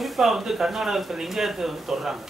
குறிப்பா வந்து கர்நாடகத்தில் லிங்காயத்தை வந்து தொடுறாங்க.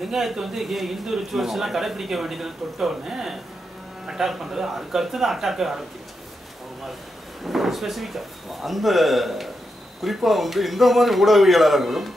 லிங்காயத்தை வந்து இந்து ரிச்சுவல்ஸ் எல்லாம் கடைபிடிக்க வேண்டியதுன்னு தொட்ட உடனே அட்டாக் பண்றது. அதுக்கு அடுத்து தான் அட்டாக் ஆரம்பிக்கும் ஸ்பெசிஃபிக்கா அந்த குறிப்பா வந்து இந்த மாதிரி ஊடகவியலாளர்களும்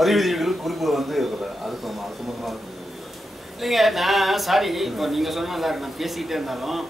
அறிவியல் குறிப்பு வந்து அதுக்கு நம்ம அது சம்பந்தமாக இல்லைங்க நான் சாரி இப்போ நீங்கள் சொன்ன இருக்கு, நான் பேசிக்கிட்டே இருந்தாலும்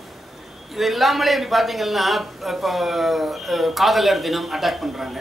இது இல்லாமலே இப்படி பார்த்தீங்கன்னா இப்போ காதலர் தினம் அட்டாக் பண்ணுறாங்க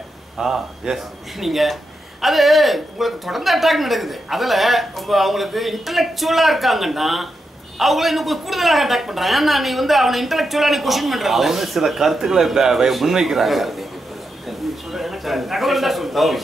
நீங்கள் அது உங்களுக்கு தொடர்ந்து அட்டாக் நடக்குது. அதில் அவங்களுக்கு இன்டலெக்சுவலாக இருக்காங்கன்னா அவங்கள இன்னும் கூடுதலாக அட்டாக் பண்ணுறாங்க ஏன்னா நீ வந்து அவனை இன்டலெக்சுவலாக நீ கொஷின் அவங்க சில கருத்துக்களை முன்வைக்கிறாங்க. தகவல் தான் சொல்லுங்க தகவல். அவரு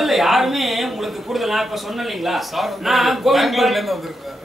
இல்ல யாருமே உங்களுக்கு கூடுதல் நான் இப்ப சொன்னேன் இல்லைங்களா? சார் நான் கோவிந்த் பன்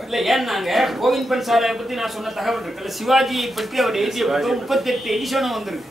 இல்ல ஏன்னாங்க கோவிந்த் பன்சாலை பத்தி நான் சொன்ன தகவல் இருக்குல்ல சிவாஜியை பற்றி அவர் எழுதிய புத்தகம் முப்பத்தெட்டு எடிஷனும் வந்திருக்கு.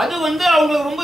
அது வந்து அவங்களுக்கு ரொம்ப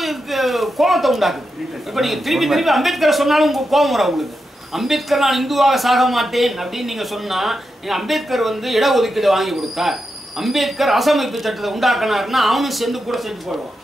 கோபத்தை உண்டாக்குது. இப்ப நீங்க திருப்பி திருப்பி அம்பேத்கரை சொன்னாலும் உங்களுக்கு கோபம் வரும் உங்களுக்கு அம்பேத்கர் நான் இந்துவாக சாக மாட்டேன் அப்படின்னு நீங்க சொன்னா நீங்க அம்பேத்கர் வந்து இடஒதுக்கீடு வாங்கி கொடுத்தார். அம்பேத்கர் அரசமைப்பு சட்டத்தை உண்டாக்கினார்னா அவனும் சேர்ந்து கூட சேர்ந்து போடுவான்.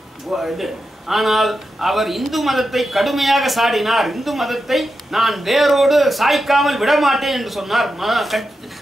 இது. ஆனால் அவர் இந்து மதத்தை கடுமையாக சாடினார். இந்து மதத்தை நான் வேரோடு சாய்க்காமல் விடமாட்டேன் என்று சொன்னார்.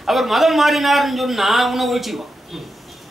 அவர் மதம் மாறினார்னு சொன்னா உன்னை ஒழிச்சிக்குவான்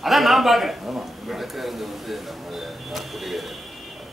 அதான் நான் பார்க்குறேன். வந்து நம்ம நாட்டுடைய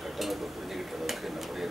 கட்டமைப்பை புரிஞ்சுக்கிட்ட அளவுக்கு நம்முடைய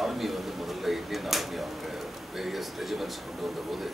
ஆர்மி வந்து முதல்ல இந்தியன் ஆர்மி அவங்க வேரியஸ் ரெஜிமெண்ட்ஸ் கொண்டு வந்தபோது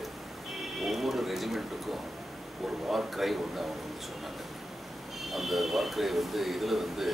ஒவ்வொரு ரெஜிமெண்ட்டுக்கும் ஒரு வார் கிரை ஒன்று அவங்க அந்த வார் வந்து இதில் வந்து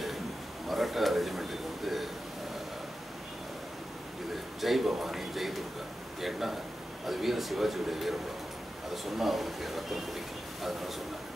மராட்டா ரெஜிமெண்ட்டுக்கு வந்து இது ஜெய் பவானி ஜெய் துர்கா. ஏன்னா அது வீர சிவாஜியுடைய வீரபுரம். அதை சொன்னால் அவங்களுக்கு ரத்தம் பிடிக்கும் அதனால சொன்னாங்க.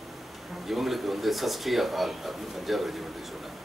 இவங்களுக்கு வந்து சஸ்ட்ரியா ஹால் அப்படின்னு பஞ்சாப் ரெஜிமெண்ட்டுக்கு சொன்னாங்க.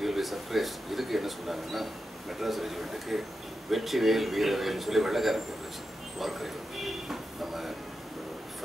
யூல் சர்ப்ரைஸ் இதுக்கு என்ன சொன்னாங்கன்னா மெட்ராஸ் ரெஜிமெண்ட்டுக்கு வெற்றிவேல் வீரவேல்னு சொல்லி வெள்ளக்காரன் போட்டுருச்சு வச்சு வார்க்கரை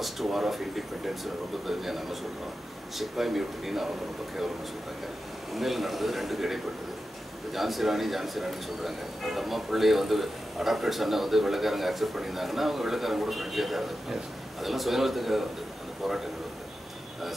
ஃபர்ஸ்ட் வார் ஆஃப் இண்டிபெண்டன்ஸ் ரொம்ப பெருமையாக நம்ம சொல்கிறோம் சிப்பாய் மியூட்டினின்னு அவங்க ரொம்ப கேவலமாக சொல்கிறாங்க உண்மையில் நடந்தது ரெண்டுக்கு இடைப்பட்டது. இப்போ ஜான்சி ராணி ஜான்சி ராணி சொல்கிறாங்க அந்த அம்மா பிள்ளைய வந்து அடாப்டட் சன்னை வந்து வெள்ளக்காரங்க அக்செப்ட் பண்ணியிருந்தாங்கன்னா அவங்க வெள்ளக்காரங்க கூட ஃப்ரெண்ட்லியாக தான் இருந்தாங்க அதெல்லாம் சுயநலத்துக்காக வந்து அந்த போராட்டங்கள் வந்து.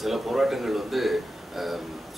சில போராட்டங்கள் வந்து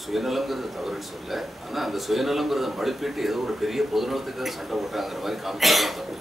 சுயநலங்கிறது தவறுன்னு சொல்ல ஆனால் அந்த சுயநலங்கிறத மழுப்பிட்டு ஏதோ ஒரு பெரிய பொதுநலத்துக்காக சண்டை போட்டாங்கிற மாதிரி காமிக்கிறது தப்பு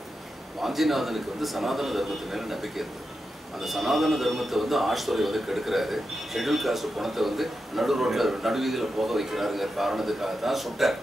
வாஞ்சிநாதனுக்கு வந்து சனாதன தர்மத்து மேல நம்பிக்கை இருந்தது. அந்த சனாதன தர்மத்தை வந்து ஆஷ்துறை வந்து கெடுக்கிறாரு. ஷெட்யூல் காஸ்ட் பணத்தை வந்து நடு ரோட்ல நடுவீதியில போக வைக்கிறாருங்கிற காரணத்துக்காக தான் சுட்டார்.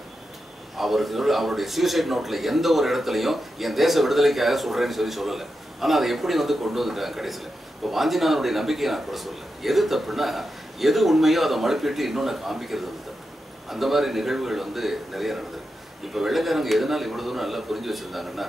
அவருக்கு அவருடைய சூசைட் நோட்ல எந்த ஒரு இடத்துலையும் என் தேச விடுதலைக்காக சொல்றேன்னு சொல்லி சொல்லலை. ஆனா அதை எப்படி வந்து கொண்டு வந்துட்டாங்க கடைசியில? இப்போ வாஞ்சிநாதனுடைய நம்பிக்கையை நான் கூட சொல்லல. எது தப்புன்னா எது உண்மையோ அதை மழுப்பிட்டு இன்னொன்று காமிக்கிறது வந்து தப்பு. அந்த மாதிரி நிகழ்வுகள் வந்து நிறைய நடந்தது இப்போ வெள்ளைக்காரங்க எதனால் இவ்வளவு தூரம் நல்லா புரிஞ்சு வச்சிருந்தாங்கன்னா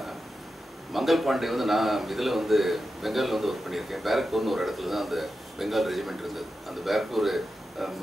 மங்கள் பாண்டே வந்து நான் இதில் வந்து பெங்காலில் வந்து ஒர்க் பண்ணியிருக்கேன். பேரக்பூர்னு ஒரு இடத்துல தான் அந்த பெங்கால் ரெஜிமெண்ட் இருந்தது. அந்த பேரக்பூர்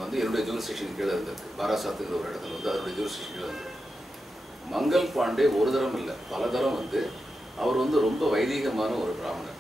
வந்து என்னுடைய ஜூரிஸ்டிக்ஷன் கீழே இருந்தது. பாராசாத்துங்கிற ஒரு இடத்துல வந்து அதனுடைய ஜூரிஸ்டிக்ஷன் கீழே இருந்தது. மங்கள் பாண்டே ஒரு தரம் இல்லை பல தரம் வந்து அவர் வந்து ரொம்ப வைதீகமான ஒரு பிராமணர்.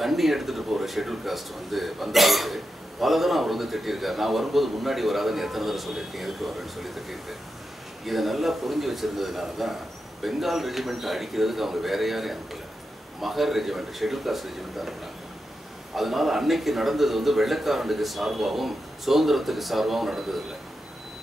தண்ணி எடுத்துகிட்டு போகிற ஷெட்யூல் காஸ்ட் வந்து வந்தவருக்கு பல தரம் அவர் வந்து திட்டியிருக்கார். நான் வரும்போது முன்னாடி வராதுன்னு எத்தனை தடவை சொல்லியிருக்கேன் எதுக்கு வரேன்னு சொல்லி திட்டியிருக்கேன். இதை நல்லா புரிஞ்சு வச்சுருந்ததுனால தான் பெங்கால் ரெஜிமெண்ட்டை அடிக்கிறதுக்கு அவங்க வேற யாரையும் அனுப்பல. மகர் ரெஜிமெண்ட் ஷெட்யூல் காஸ்ட் ரெஜிமெண்ட் அனுப்புனாங்க. அதனால அன்னைக்கு நடந்தது வந்து வெள்ளைக்காரனுக்கு சார்பாகவும் சுதந்திரத்துக்கு சார்பாகவும் நடந்ததில்லை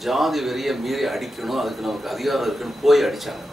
ஜாதி வெறியை மீறி அடிக்கணும் அதுக்கு நமக்கு அதிகாரம் இருக்குன்னு போய் அடிச்சாங்க.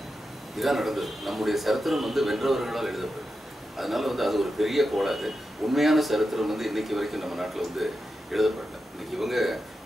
இதுதான் நடந்தது. நம்முடைய சரித்திரம் வந்து வென்றவர்களால் எழுதப்பட்டது. அதனால வந்து அது ஒரு பெரிய கோளாது உண்மையான சரித்திரம் வந்து இன்னைக்கு வரைக்கும் நம்ம நாட்டில் வந்து எழுதப்படல. இன்னைக்கு இவங்க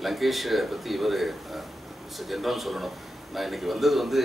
லங்கேஷை பற்றி இவர் ஜென்ரல் சொல்லணும். நான் இன்னைக்கு வந்தது வந்து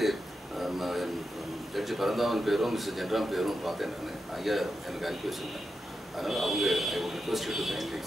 ஜட்ஜி பரந்தாமன் பேரும் மிஸ்டர் ஜென்ராம் பேரும் பார்த்தேன் நான். ஐயா எனக்கு அனுப்பி வச்சிருந்தேன் அதனால அவங்க I would request to kindly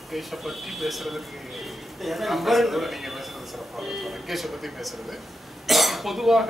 லங்கேஷை பத்தி பேசுறதுக்கு ஏன்னா நம்ம இதோட நீங்க பேசுறது சிறப்பா இருக்கும். லங்கேஷை பத்தி பேசுறது. பொதுவாக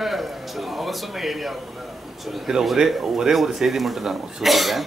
அவர் சொன்ன ஏரியாவுக்குள்ள இதில் ஒரே ஒரே ஒரு செய்தி மட்டும் நான் சொல்லுவேன்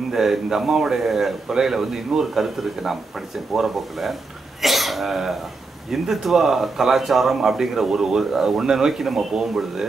இந்த இந்த அம்மாவுடைய கொலையில் வந்து இன்னொரு கருத்து இருக்குது நான் படித்தேன் போகிற போக்கில். இந்துத்துவ கலாச்சாரம் அப்படிங்கிற ஒரு ஒன்றை நோக்கி நம்ம போகும்பொழுது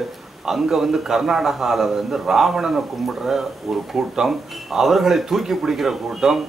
அங்கே வந்து கர்நாடகாவில் வந்து ராவணனை கும்பிடுற ஒரு கூட்டம் அவர்களை தூக்கி பிடிக்கிற கூட்டம்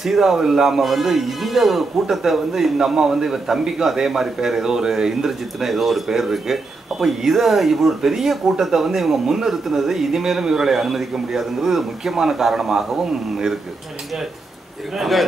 சீதாவும் இல்லாமல் வந்து இந்த கூட்டத்தை வந்து இந்த அம்மா வந்து இவன் தம்பிக்கும் அதே மாதிரி பேர் ஏதோ ஒரு இந்திரஜித்னு ஏதோ ஒரு பேர் இருக்குது அப்போ இதை இவ்வளோ பெரிய கூட்டத்தை வந்து இவங்க முன்னிறுத்தினது இனிமேலும் இவர்களை அனுமதிக்க முடியாதுங்கிறது முக்கியமான காரணமாகவும் இருக்குது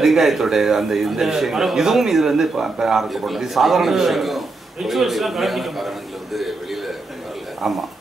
லிங்காயத்துடைய அந்த இந்த விஷயங்கள். இதுவும் இது வந்து ஆரம்பிக்கப்படும். இது சாதாரண விஷயம். வரைக்கும்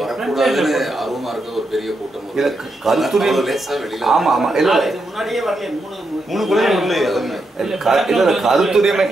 வரக்கூடாதுன்னு ஆர்வமா இருக்க ஒரு பெரிய கூட்டம் இல்ல இருக்கு. கருத்துரிமை அவ்வளவு லேசா வெளியில ஆமா ஆமா இல்ல நாலு, இது முன்னாடியே வரல மூணு மூணு குறையும் இல்லையே அதுமே. இல்ல, க- இல்ல, இல்ல, கருத்துரிமை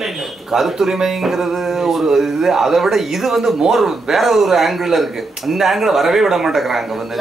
கருத்துரிமைங்கிறது ஒரு இது அதை விட இது வந்து மோர் வேற ஒரு ஆங்கிள் இருக்கு. இந்த ஆங்கிள் வரவே விட மாட்டேங்கிறாங்க வந்து.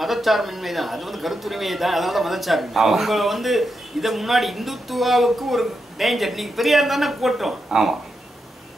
மதச்சார்பின்மை தான். அது வந்து கருத்துரிமை தான் அதனால தான் மதச்சார்பின்மை. அவங்க வந்து இதை முன்னாடி இந்துத்துவாவுக்கு ஒரு டேஞ்சர் நீ பெரியார் தானே போட்டோம் ஆமா.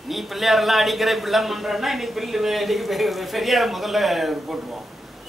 நீ பிள்ளையாரெல்லாம் அடிக்கிற இப்படிலாம் பண்றேன்னா இன்னைக்கு பிள்ளை இன்னைக்கு பெரியாரை முதல்ல போட்டுருவோம்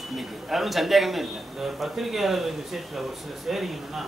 இன்னைக்கு. அதுவும் சந்தேகமே இல்லை. இந்த பத்திரிகையாளர் விஷயத்துல ஒரு சில சேரிங் என்னன்னா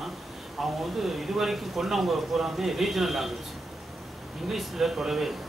அவங்க வந்து இதுவரைக்கும் கொண்டவங்க பூராமே ரீஜனல் லாங்குவேஜ் இங்கிலீஷ்ல தொடவே இல்லை.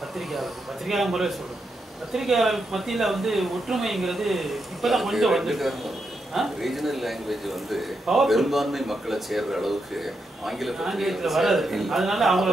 பத்திரிகையாளர் பத்திரிகையாளர் முறை சொல்றேன். பத்திரிகையாளர் மத்தியில வந்து ஒற்றுமைங்கிறது இப்பதான் கொஞ்சம் வந்து? ரீஜனல் லாங்குவேஜ் வந்து. பெரும்பான்மை மக்களை சேர்ற அளவுக்கு ஆங்கில பத்திரிகை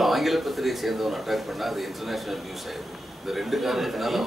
ஆங்கில பத்திரிகை சேர்ந்தவன் அட்டாக் பண்ணா அது இன்டர்நேஷனல் நியூஸ் ஆயிடும் இந்த ரெண்டு காரணத்தினால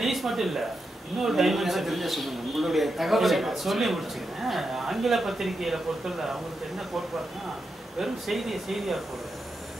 நியூஸ் மட்டும் இல்ல இன்னொரு டைமென்ஷன் தெரிஞ்ச சொல்லுங்க. உங்களுடைய தகவலை சொல்லி முடிச்சுக்கிறேன். ஆங்கில பத்திரிகையில பொறுத்தவரை அவங்களுக்கு என்ன கோட்பாடுனா வெறும் செய்தியை செய்தியா போடுறது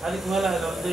அதுக்கு மேல அதுல வந்து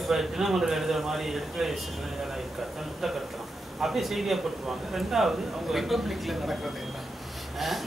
இப்ப தினமலர் எழுதுற மாதிரி எடிட்டரேஷன் இதெல்லாம் இருக்காது. முட்டை கருத்தலாம் அப்படியே செய்தியா போட்டுருவாங்க ரெண்டாவது அவங்க ரிப்பப்ளிக்ல நடக்கிறது என்ன?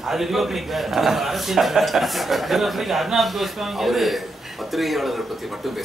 அது அது அவரு பத்திரிகையாளர்கள் பத்தி மட்டும்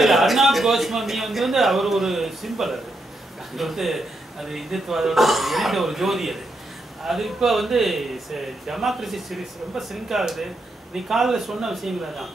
இல்ல, அர்னாப் கோஸ்வாமி வந்து வந்து அவர் ஒரு சிம்பிள் அது. இது வந்து அது இந்துத்துவாதோட இணைந்த ஒரு ஜோதி அது. அது இப்போ வந்து டெமோக்ரஸி சீரிஸ் ரொம்ப சிங்க் ஆகுது. நீ காலையில் சொன்ன விஷயங்கள தான்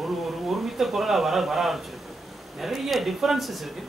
ஒரு ஒரு ஒருமித்த குரலாக வர வர ஆரம்பிச்சிருக்கு. நிறைய டிஃபரன்சஸ் இருக்கு.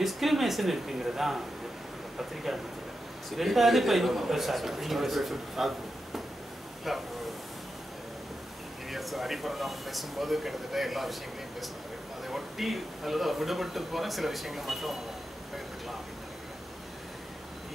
டிஸ்கிரிமினேஷன் இருக்குங்கிறது தான் இது, இந்த பத்திரிகை மத்தியில் ரெண்டாவது இப்போ இது பேசும்போது கிட்டத்தட்ட எல்லா விஷயங்களையும் பேசினாரு. அதை ஒட்டி அல்லது அவர் விடுபட்டு போன சில விஷயங்களை மட்டும் பகிர்ந்துக்கலாம் அப்படின்னு நினைக்கிறேன்.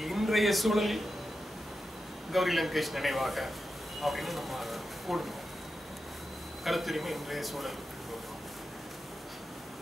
இன்றைய சூழல் கௌரி லங்கேஷ் நினைவாக அப்படின்னு நம்ம கூடணும் கருத்துரிமை இன்றைய சூழல்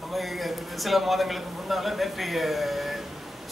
நம்ம சில மாதங்களுக்கு முன்னால நேற்றைய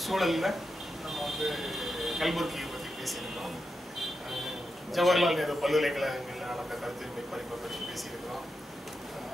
சூழல்ல நம்ம வந்து கல்புர்கியை பற்றி பேசியிருக்கோம் ஜவஹர்லால் நேரு பல்கலைக்கழகங்களில் நடந்த கருத்துரிமை படிப்பை பற்றி பேசியிருக்கிறோம்.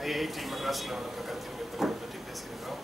ஐஐடி மெட்ராஸில் நடந்த கருத்துரிமை படிப்பை பற்றி பேசியிருக்கிறோம்.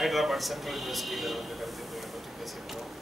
ஹைதராபாத் சென்ட்ரல் யூனிவர்சிட்டியில் நடந்த கருத்துரிமைகளை பற்றி பேசியிருக்கிறோம்.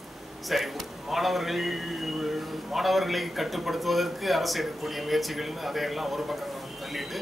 சரி மாணவர்கள் மாணவர்களை கட்டுப்படுத்துவதற்கு அரசு எடுக்கக்கூடிய முயற்சிகள்னு அதையெல்லாம் ஒரு பக்கம் தள்ளிட்டு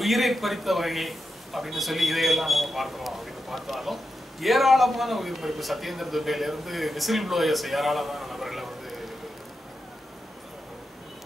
உயிரை பறித்த வகை அப்படின்னு சொல்லி இதையெல்லாம் நம்ம பார்க்கிறோம் அப்படின்னு பார்த்தாலும் ஏராளமான உயிர் இப்போ சத்யேந்திர துபேல இருந்து விசில் ப்ளோயர்ஸ் ஏராளமான நபர்களை வந்து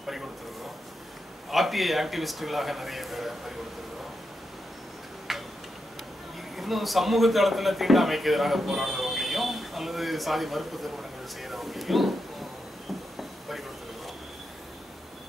பறி கொடுத்துருக்கிறோம் ஆர்டிஐ ஆக்டிவிஸ்டுகளாக நிறைய பேரை பறி கொடுத்துருக்கிறோம் இன்னும் சமூக தளத்துல தீண்டாமைக்கு எதிராக போராடுறவங்களையும் அல்லது சாதி மறுப்பு திருமணங்கள் செய்யறவங்களையும் பறி கொடுத்துருக்கிறோம்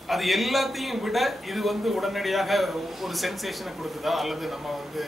அது எல்லாத்தையும் விட இது வந்து உடனடியாக ஒரு சென்சேஷனை கொடுக்குதா? அல்லது நம்ம வந்து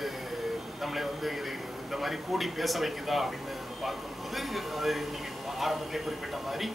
நம்மளை வந்து இது இந்த மாதிரி கூடி பேச வைக்குதா அப்படின்னு பார்க்கும்போது அது நீங்கள் ஆரம்பத்திலே குறிப்பிட்ட மாதிரி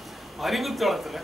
அறிவுத்தளத்தில்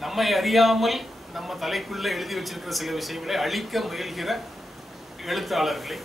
நம்மை அறியாமல் நம்ம தலைக்குள்ள எழுதி வச்சிருக்கிற சில விஷயங்களை அழிக்க முயல்கிற எழுத்தாளர்களை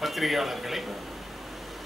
பத்திரிகையாளர்களை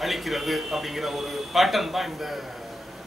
அழிக்கிறது அப்படிங்கிற ஒரு பேட்டர்ன் தான் இந்த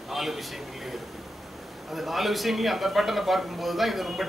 நாலு விஷயங்கள்லேயே இருக்கு. அந்த நாலு விஷயங்களையும் அந்த பேட்டர்னை பார்க்கும்போது தான் இது ரொம்ப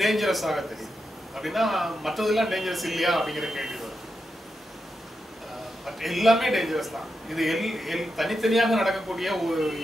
டேஞ்சரஸாக தெரியுது. அப்படின்னா மற்றதெல்லாம் டேஞ்சரஸ் இல்லையா அப்படிங்கிற கேள்வி எல்லாமே டேஞ்சரஸ் தான். இது எல் எல் தனித்தனியாக நடக்கக்கூடிய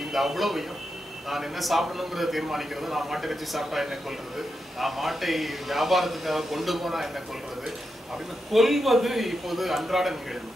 இந்த அவ்வளவையும் நான் என்ன சாப்பிடணுங்கிறத தீர்மானிக்கிறது நான் மாட்டை வச்சு சாப்பிட்டா என்ன கொள்வது நான் மாட்டை வியாபாரத்துக்காக கொண்டு போனா என்ன கொள்வது அப்படின்னு கொல்வது இப்போது அன்றாட நிகழ்வு.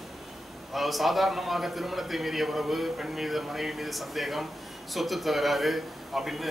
அதாவது சாதாரணமாக திருமணத்தை மீறிய உறவு பெண் மீது மனைவி மீது சந்தேகம் சொத்து தகராறு அப்படின்னு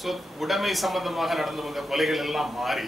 சொத் உடைமை சம்பந்தமாக நடந்து வந்த கொலைகள் எல்லாம் மாறி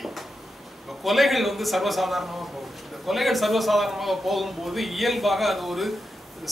இப்ப கொலைகள் வந்து சர்வசாதாரணமாக போகும் கொலைகள் சர்வசாதாரணமாக போகும்போது இயல்பாக அது ஒரு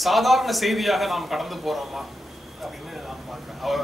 சாதாரண செய்தியாக நாம் கடந்து போறோமா அப்படின்னு நான் பார்க்கிறேன். அவர்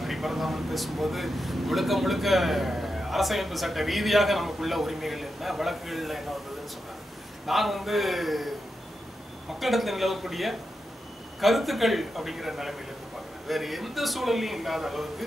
ஹரிபரதாமன் பேசும்போது முழுக்க முழுக்க அரசமைப்பு சட்ட ரீதியாக நமக்குள்ள உரிமைகள் என்ன வழக்குகளில் என்ன வந்ததுன்னு சொன்னாங்க நான் வந்து மக்களிடத்தில் நிலவக்கூடிய கருத்துக்கள் அப்படிங்கிற நிலைமையில இருந்து பார்க்குறேன். வேறு எந்த சூழலையும் இல்லாத அளவுக்கு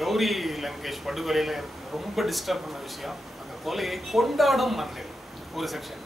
கௌரி லங்கேஷ் படுகொலையில் எனக்கு ரொம்ப டிஸ்டர்ப் பண்ண விஷயம். அந்த கொலையை கொண்டாடும் மண்ணில் ஒரு செக்ஷன்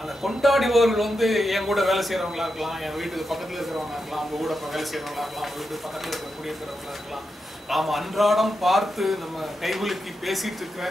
அந்த கொண்டாடுபவர்கள் வந்து என் கூட வேலை செய்யறவங்களா இருக்கலாம் என் வீட்டுக்கு பக்கத்துல இருக்கிறவங்களா இருக்கலாம் அவங்க கூட வேலை செய்யறவங்களா இருக்கலாம் அவங்க வீட்டுக்கு பக்கத்துல இருக்கிற குடியிருக்கிறவங்களா இருக்கலாம். நாம் அன்றாடம் பார்த்து நம்ம கைகுலுக்கி பேசிட்டு இருக்கிற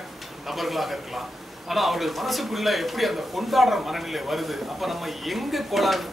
நபர்களாக இருக்கலாம். ஆனா அவர்கள் மனசுக்குள்ள எப்படி அந்த கொண்டாடுற மனநிலை வருது? அப்ப நம்ம எங்க கோளாறு?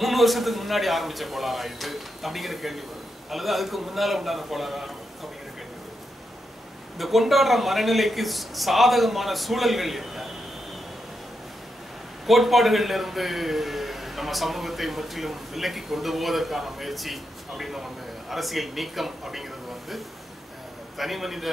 மூணு வருஷத்துக்கு முன்னாடி ஆரம்பிச்ச கோளாறா இது அப்படிங்கிற கேள்வி வரும் அல்லது அதுக்கு முன்னால உண்டான கோளாறா? இந்த கொண்டாடுற மனநிலைக்கு சாதகமான சூழல்கள் என்ன? கோட்பாடுகள்ல இருந்து நம்ம சமூகத்தை முற்றிலும் விலக்கி கொண்டு போவதற்கான முயற்சி அப்படின்னு ஒண்ணு அரசியல் நீக்கம் அப்படிங்கிறது வந்து தனி மனித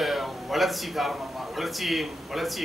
வளர்ச்சி காரணமா வளர்ச்சி வளர்ச்சி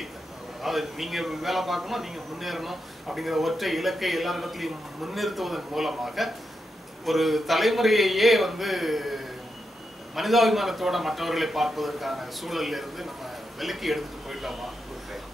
அதாவது நீங்க வேலை பார்க்கணும் நீங்க முன்னேறணும் அப்படிங்கிற ஒற்றை இலக்கை எல்லா இடத்துலையும் முன்னிறுத்துவதன் மூலமாக ஒரு தலைமுறையையே வந்து மனிதாபிமானத்தோட மற்றவர்களை பார்ப்பதற்கான சூழல்ல இருந்து நம்ம விலக்கி எடுத்துட்டு போயிட்டோமா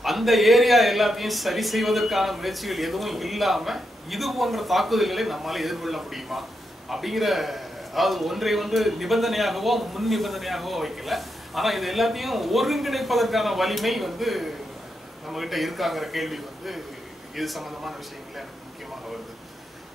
அந்த ஏரியா எல்லாத்தையும் சரி செய்வதற்கான முயற்சிகள் எதுவும் இல்லாம இது போன்ற தாக்குதல்களை நம்மால எதிர்கொள்ள முடியுமா? அப்படிங்கிற அதாவது ஒன்றை ஒன்று நிபந்தனையாகவோ முன் நிபந்தனையாகவோ வைக்கல. ஆனா இது எல்லாத்தையும் ஒருங்கிணைப்பதற்கான வலிமை வந்து நம்ம கிட்ட இருக்காங்கிற கேள்வி வந்து இது சம்பந்தமான விஷயங்கள்ல எனக்கு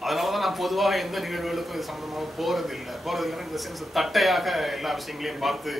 அதனாலதான் நான் பொதுவாக எந்த நிகழ்வுகளுக்கும் இது சம்பந்தமாக போகிறது இல்லை போகிறது இல்லைன்னா இந்த சென்ஸ் தட்டையாக எல்லா விஷயங்களையும் பார்த்து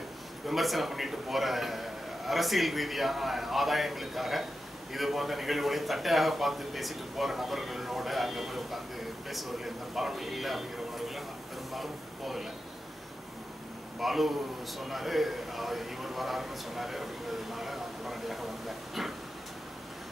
விமர்சனம் பண்ணிட்டு போகிற அரசியல் ரீதியான ஆதாயங்களுக்காக இது போன்ற நிகழ்வுகளை தட்டையாக பார்த்து பேசிட்டு போகிற நபர்களோட அங்கே போய் உட்காந்து பேசுவதில் எந்த பலனும் இல்லை அப்படிங்கிற உணர்வுல நான் பெரும்பாலும் போகலை. பாலு சொன்னார் இவர் வராருன்னு சொன்னார் அப்படிங்கிறதுனால நான் உடனடியாக வந்தேன்.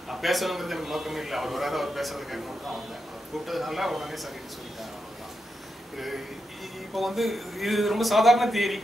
நான் பேசணுங்கிறது எனக்கு நோக்கமே இல்லை. அவர் வராது அவர் பேசுறது கேட்கணும். தான் வந்தேன் அவர் கூப்பிட்டதுனால உடனே சரின்னு சொல்லிட்டாங்க அவ்வளோதான் இது இ- இப்போ வந்து இது ரொம்ப சாதாரண தியரி.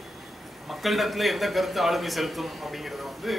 மக்களிடத்துல எந்த கருத்து ஆளுமை செலுத்தும் அப்படிங்கிறது வந்து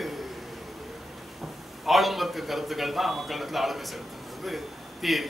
ஆளும் வர்க்க கருத்துக்கள் தான் மக்களிடத்துல ஆளுமை செலுத்துங்கிறது தியரி.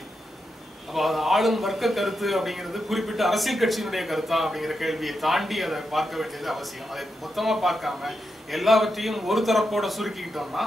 அப்போ அது ஆளும் வர்க்க கருத்து அப்படிங்கிறது குறிப்பிட்ட அரசியல் கட்சியினுடைய கருத்தா அப்படிங்கிற கேள்வியை தாண்டி அதை பார்க்க வேண்டியது அவசியம். அதை மொத்தமா பார்க்காம எல்லாவற்றையும் ஒரு தரப்போட சுருக்கிக்கிட்டோம்னா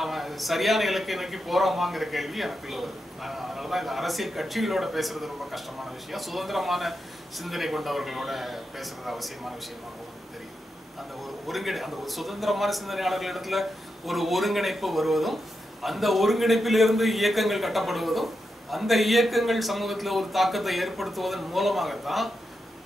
நம்ம சரியான இலக்கை நோக்கி போறோமாங்கிற கேள்வி எனக்குள்ள வருது நான் அதனாலதான் இந்த அரசியல் கட்சிகளோட பேசுறது ரொம்ப கஷ்டமான விஷயம். சுதந்திரமான சிந்தனை கொண்டவர்களோட பேசுறது அவசியமான விஷயமாகவும் தெரியுது அந்த ஒரு ஒருங்கிணை அந்த ஒரு சுதந்திரமான சிந்தனையாளர்கள் இடத்துல ஒரு ஒருங்கிணைப்பு வருவதும் அந்த ஒருங்கிணைப்பிலிருந்து இயக்கங்கள் கட்டப்படுவதும் அந்த இயக்கங்கள் சமூகத்துல ஒரு தாக்கத்தை ஏற்படுத்துவதன் மூலமாகத்தான்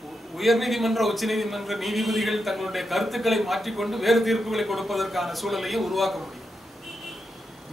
உ- உயர்நீதிமன்ற உச்சநீதிமன்ற நீதிபதிகள் தங்களுடைய கருத்துக்களை மாற்றிக்கொண்டு வேறு தீர்ப்புகளை கொடுப்பதற்கான சூழலையும் உருவாக்க முடியும்.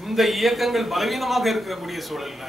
இந்த இயக்கங்கள் பலவீனமாக இருக்கக்கூடிய சூழல்ல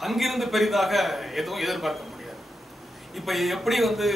அங்கிருந்து பெரிதாக எதுவும் எதிர்பார்க்க முடியாது. இப்ப எப்படி வந்து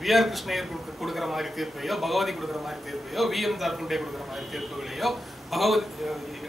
வி ஆர் கிருஷ்ணயர் கொடுக்குற மாதிரி தீர்ப்பையோ பகவதி கொடுக்குற மாதிரி தீர்ப்பையோ வி எம் தார்குண்டே கொடுக்குற மாதிரி தீர்ப்புகளையோ பகவத்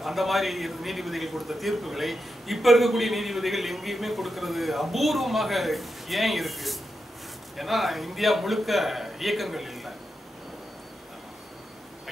அந்த மாதிரி நீதிபதிகள் கொடுத்த தீர்ப்புகளை இப்ப இருக்கக்கூடிய நீதிபதிகள் எங்கேயுமே கொடுக்கறது அபூர்வமாக ஏன் இருக்கு? ஏன்னா இந்தியா முழுக்க இயக்கங்கள் இல்லை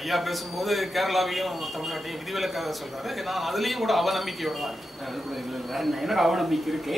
ஐயா பேசும்போது கேரளாவையும் தமிழ்நாட்டையும் விதிவிலக்காக சொல்றாரு. நான் அதுலயும் கூட அவநம்பிக்கையோட தான் இருக்கேன். எனக்கு அவநம்பிக்கை இருக்கு.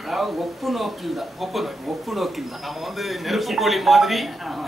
அதாவது ஒப்பு நோக்கில் தான் ஒப்பு நோக்கி. ஒப்பு நோக்கில் தான் நம்ம வந்து நெருப்பு கோழி மாதிரி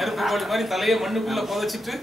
நெருப்பு கோழி மாதிரி தலையை மண்ணுக்குள்ள புதைச்சிட்டு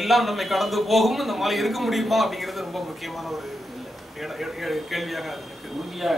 எல்லாம் நம்மை கடந்து போகும் நம்மளால இருக்க முடியுமா அப்படிங்கிறது ரொம்ப முக்கியமான ஒரு கேள்வியாக இருக்கு. உறுதியா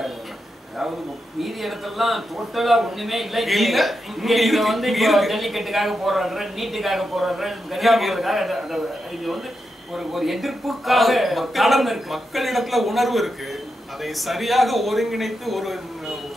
அதாவது மீதி இடத்துலலாம் டோட்டலா ஒண்ணுமே இல்லை. இல்ல, இங்க இருக்கு, வந்து இங்க இப்போ இருக்கு. ஜல்லிக்கட்டுக்காக போராடுற நீட்டுக்காக போராடுற கன்னியாகுமரிக்காக அது- அது- இது வந்து ஒரு ஒரு எதிர்ப்புக்காக மக்களிடம் இருக்கு. மக்களிடத்துல உணர்வு இருக்கு. அதை சரியாக ஒருங்கிணைத்து ஒரு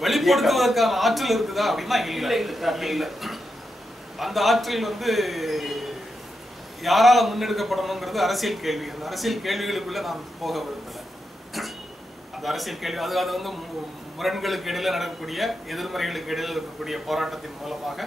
வெளிப்படுத்துவதற்கான ஆற்றல் இருக்குதா அப்படின்னா இல்ல, இல்ல, அந்த ஆற்றல் வந்து யாரால முன்னெடுக்கப்படணுங்கிறது அரசியல் கேள்வி. அந்த அரசியல் கேள்விகளுக்குள்ள நாம் போக விரும்பல. அந்த அரசியல் கேள்வி அது அது வந்து முரண்களுக்கு இடையில நடக்கக்கூடிய எதிர்மறைகளுக்கு இடையில இருக்கக்கூடிய போராட்டத்தின் மூலமாக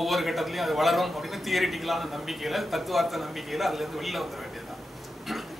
ஒவ்வொரு கட்டத்திலையும் அது வளரும் அப்படின்னு தியரிட்டிக்கலான நம்பிக்கையில தத்துவார்த்த நம்பிக்கையில அதுல இருந்து வெளியில வந்துட வேண்டியதுதான்.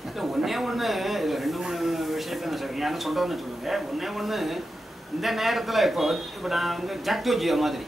இல்ல, ஒண்ணே இதுல ரெண்டு மூணு விஷயத்த நான் சொல்றேன். என்ன சொல்றதுன்னு சொல்லுங்க ஒண்ணே ஒண்ணு இந்த நேரத்துல இப்போ இப்போ நான் வந்து ஜாக்டோஜியோ மாதிரி.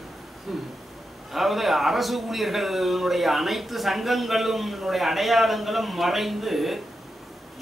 அதாவது அரசு ஊழியர்களுடைய அனைத்து சங்கங்களும் அடையாளங்களும் மறைந்து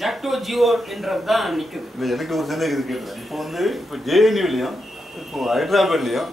ஜாக்டோ ஜியோ என்றது தான் நிக்குது. இல்லை எனக்கு ஒரு சந்தேகம் இது கேட்குறேன் இப்போ வந்து இப்போ ஜேஎன்யூலையும் இப்போ ஹைதராபாத்லையும்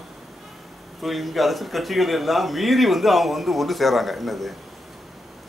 இப்போ இங்கே அரசியல் கட்சிகள் எல்லாம் மீறி வந்து அவங்க வந்து ஒன்று சேர்றாங்க. என்னது?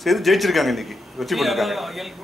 சேர்ந்து ஜெயிச்சிருக்காங்க இன்னைக்கு. வெற்றி பண்ணிருக்காங்க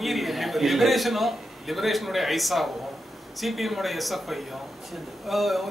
மீறி லிபரேஷனும் லிபரேஷனுடைய ஐசாவும் சிபிஎம் உடைய எஸ்எஃப்ஐயும்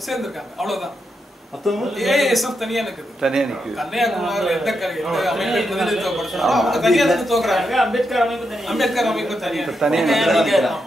சேர்ந்திருக்காங்க. அவ்வளவுதான். அம்பேத்கர் அமைப்பு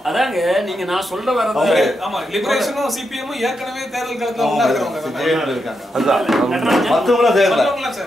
அதாங்க நீங்க நான் சொல்ல வர்றது அவங்க ஆமா லிபரேஷனும் சிபிஎம்மும் ஏற்கனவே தேர்தல் களத்துல ஒண்ணா இருக்காங்க.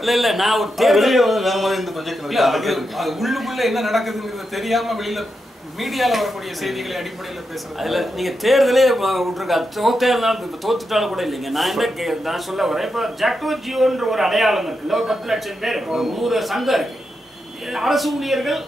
இல்ல இல்ல நான் ஒரு ஆனா தேர்தல் வெளியே வந்து வேற மாதிரி இந்த ப்ரொஜெக்ட் இல்ல அது அது உள்ளுக்குள்ள என்ன நடக்குதுங்கிறது தெரியாம வெளியில மீடியால வரக்கூடிய செய்திகளை அடிப்படையில் பேசுறது. அதுல நீங்க தேர்தலே விட்டுருக்க தோத்தே இருந்தாலும் இப்ப தோத்துட்டாலும் கூட இல்லைங்க. நான் என்ன கே- நான் சொல்ல வரேன். இப்போ ஜாக்டோ ஜியோன்ற ஒரு அடையாளம் இருக்குல்ல ஒரு பத்து லட்சம் பேர் இப்போ நூறு சங்கம் இருக்கு. அரசு ஊழியர்கள்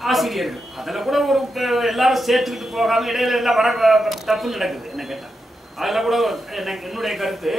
ஆசிரியர்கள். அதுல கூட ஒரு எல்லாரும் சேர்த்துக்கிட்டு போகாம இடையில எல்லாம் வர தப்பு நடக்குது என்ன கேட்டா. அதுல கூட எனக்கு என்னுடைய கருத்து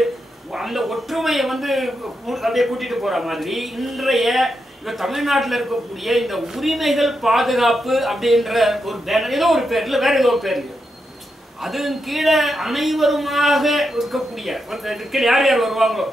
அந்த ஒற்றுமையை வந்து அப்படியே கூட்டிட்டு போற மாதிரி இன்றைய இந்த தமிழ்நாட்டில் இருக்கக்கூடிய இந்த உரிமைகள் பாதுகாப்பு அப்படின்ற ஒரு பேனர் ஏதோ ஒரு பேர் இல்லை வேற ஏதோ ஒரு பேர் அதன் கீழே அனைவருமாக இருக்கக்கூடிய கீழே யார் யார் வருவாங்களோ?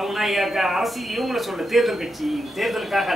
அவங்க அரசு இவங்கள சொல்ல தேர்தல் கட்சி தேர்தலுக்காக.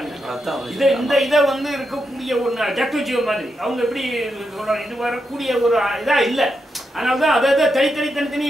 இதை இந்த இதை வந்து இருக்கக்கூடிய ஒன்று ஜக்டோஜியோ மாதிரி அவங்க எப்படி சொல்றாங்க? இது வரக்கூடிய ஒரு இதா இல்லை. அதனால தான் அதை அதை தனித்தனி தனித்தனி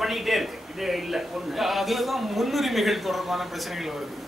பண்ணிக்கிட்டே இருக்கு. இது இல்லை ஒன்று அதுலதான் முன்னுரிமைகள் தொடர்பான பிரச்சனைகள் வருது.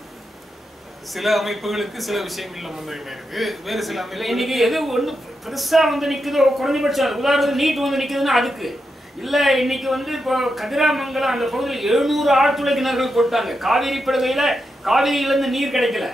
சில அமைப்புகளுக்கு சில விஷயங்கள்ல முன்னுரிமை இருக்கு. வேறு சில இல்ல இன்னைக்கு எது ஒண்ணு பெருசா வந்து நிக்குதோ குறைஞ்சபட்சம். உதாரணத்துக்கு நீட் வந்து நிக்குதுன்னா அதுக்கு. இல்ல இன்னைக்கு வந்து இப்போ கதிராமங்கலம் அந்த பகுதியில் எழுநூறு ஆழ்துளை கிணறுகள் போட்டாங்க. காவிரி படுகையில காவிரியில இருந்து நீர் கிடைக்கல.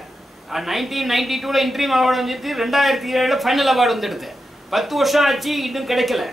நைன்டீன் நைன்டி டூல இன்ட்ரீம் அவார்டு வந்துட்டு ரெண்டாயிரத்தி ஏழுல ஃபைனல் அவார்டு வந்து எடுத்தேன். பத்து வருஷம் ஆச்சு இன்னும் கிடைக்கல.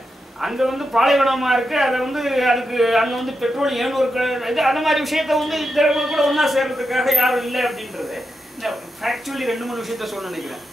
அங்க வந்து பாலைவனமா இருக்கு. அதை வந்து அதுக்கு அங்க வந்து பெட்ரோல் ஏழுநூறு இது அந்த மாதிரி விஷயத்த வந்து இந்த கூட ஒண்ணா சேர்றதுக்காக யாரும் இல்லை அப்படின்றது. இந்த ஃபேக்சுவலி ரெண்டு மூணு விஷயத்த சொல்ல நினைக்கிறேன்.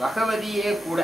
பகவதியே கூட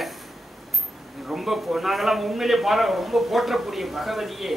ரொம்ப நாங்களாம் நாங்கெல்லாம் உண்மையிலே பார ரொம்ப போற்றக்கூடிய பகவதியே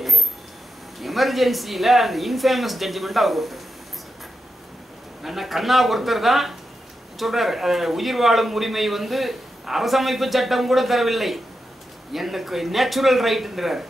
எமர்ஜென்சியில் அந்த இன்ஃபேமஸ் ஜட்ஜ்மெண்ட் அவர் ஒருத்தர் என்ன கண்ணா ஒருத்தர் தான் சொல்றாரு உயிர் வாழும் உரிமை வந்து அரசமைப்பு சட்டம் கூட தரவில்லை. எனக்கு நேச்சுரல் ரைட்டுன்றார்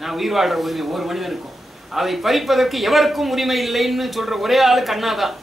நான் உயிர் வாழ்ற உரிமை ஒரு மனிதனுக்கும். அதை பறிப்பதற்கு எவருக்கும் உரிமை இல்லைன்னு சொல்ற ஒரே ஆளு கண்ணா தான்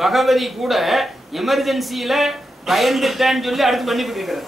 பகவதி கூட எமர்ஜென்சியில பயந்துட்டேன்னு சொல்லி அடுத்து மன்னிப்பு கேட்கிறாரு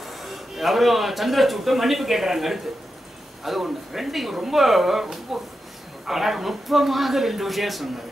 அவரும் சந்திரசூட்டும் மன்னிப்பு கேட்கிறாங்க அடுத்து. அது ஒண்ணு. ரெண்டு ரொம்ப ரொம்ப அழகா நுட்பமாக ரெண்டு விஷயம் சொன்னாரு.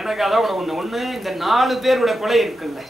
எனக்கு அதோட ஒண்ணு. ஒண்ணு இந்த நாலு பேருடைய கொலை இருக்குல்ல.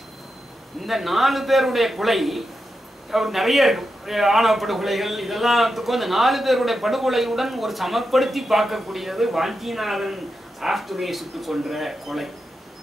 இந்த நாலு பேருடைய கொலை அவர் நிறைய இருக்கும் ஆணவ படுகொலைகள் இதெல்லாத்துக்கும் இந்த நாலு பேருடைய படுகொலையுடன் ஒரு சமப்படுத்தி பார்க்கக்கூடியது வாஞ்சிநாதன் ஆஸ்துரையை சுட்டு கொன்ற கொலை.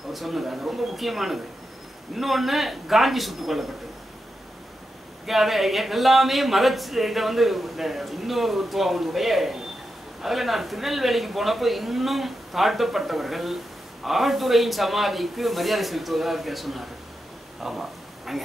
அவர் சொன்னது அது ரொம்ப முக்கியமானது. இன்னொன்னு காந்தி சுட்டுக் கொல்லப்பட்டது. அது எல்லாமே மத இதை வந்து இந்த இந்துத்துவனுடைய அதில் நான் திருநெல்வேலிக்கு போனப்போ இன்னும் தாழ்த்தப்பட்டவர்கள் ஆழ்துறையின் சமாதிக்கு மரியாதை செலுத்துவதாக சொன்னார் ஆமா. அங்க.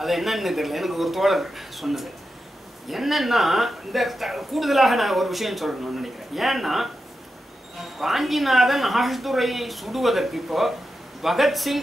அது என்னன்னு தெரியல. எனக்கு ஒரு தோழர் சொன்னது. என்னன்னா இந்த கூடுதலாக நான் ஒரு விஷயம் சொல்லணும்னு நினைக்கிறேன். ஏன்னா காஞ்சிநாதன் ஆழ்துறையை சுடுவதற்கு இப்போ பகத்சிங்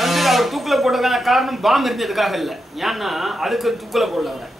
வந்து அவர் தூக்குல போட்டதுக்கான காரணம் பாம் இருந்ததுக்காக இல்லை. ஏன்னா அதுக்கு தூக்குல போடல அவரை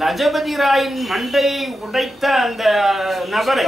லஜபதி ராயின் மண்டையை உடைத்த அந்த நபரை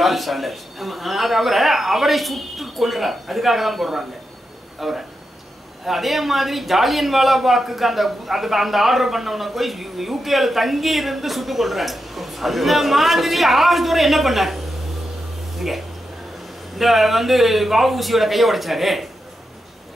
அது அவரை அவரை சுட்டு கொள்றார் அதுக்காக தான் போடுறாங்க அவரை. அதே மாதிரி ஜாலியன் வாலாபாக்குக்கு அந்த அதுக்கு அந்த ஆர்டர் பண்ணவனை போய் யூகேல தங்கி இருந்து சுட்டு கொள்றாரு அந்த மாதிரி ஆழ்துறை என்ன பண்ணார்? இங்க. இந்த வந்து வஉசியோட கையை உடைச்சாரு.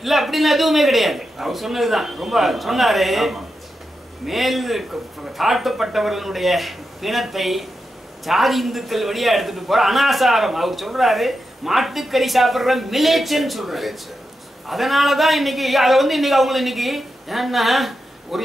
இல்ல அப்படின்னு எதுவுமே கிடையாது. அவர் சொன்னதுதான். ரொம்ப சொன்னாரு. மேல் தாழ்த்தப்பட்டவர்களுடைய பிணத்தை ஜாதி இந்துக்கள் வழியா எடுத்துட்டு போற அனாசாரம். அவர் சொல்றாரு மாட்டுக்கறி சாப்பிடுற மிலேச்சன்னு சொல்றாரு. அதனாலதான் இன்னைக்கு அதை வந்து இன்னைக்கு அவங்கள இன்னைக்கு ஏன்னா ஒரு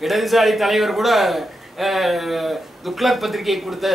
இடதுசாரி தலைவர் கூட துக்ளக் பத்திரிகை கொடுத்த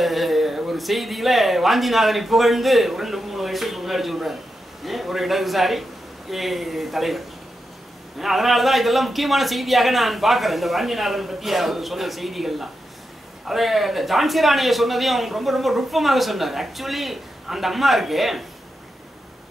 ஒரு செய்தியில வாஞ்சிநாதனை புகழ்ந்து ஒரு ரெண்டு மூணு வயசுக்கு முன்னாடி சொல்றாரு. ஒரு இடதுசாரி தலைவர். அஹ், அதனாலதான் இதெல்லாம் முக்கியமான செய்தியாக நான் பார்க்கறேன். இந்த வாஞ்சிநாதன் பத்தி அவர் சொன்ன செய்திகள்லாம். அதை இந்த ஜான்சி ராணியை சொன்னதையும் ரொம்ப ரொம்ப நுட்பமாக சொன்னார். ஆக்சுவலி அந்த அம்மா இருக்கு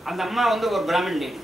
அந்த அம்மா வந்து ஒரு பிராமின் லேடி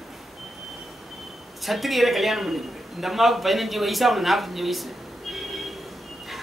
சத்திரியரை கல்யாணம் பண்ணிருக்கு இந்த அம்மாவுக்கு பதினஞ்சு வயசு அவனுக்கு நாற்பத்தஞ்சு வயசு.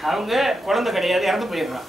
அவங்க குழந்தை கிடையாது இறந்து போயிடுறான்.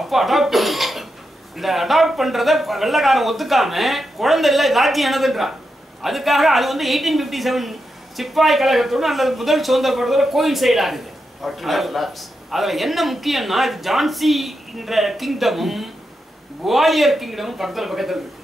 அப்போ அடாப்ட் பண்ணி. இந்த அடாப்ட் பண்றத வெள்ளைக்காரன் ஒத்துக்காம குழந்தை இல்லை ராஜ்யம் எனதுன்றான் அதுக்காக அது வந்து எயிட்டீன் ஃபிஃப்டி செவன் சிப்பாய் கழகத்தோட அல்லது முதல் சுதந்திர போடுறதோட கோயில் சைடு ஆகுது. அதுல என்ன முக்கியம்னா இது ஜான்சி என்ற கிங்டமும் குவாலியர் கிங்டமும் பக்கத்துல பக்கத்துல இருக்கு.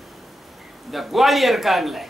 இந்த குவாலியர் இருக்காங்கல்ல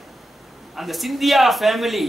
அந்த சிந்தியா ஃபேமிலி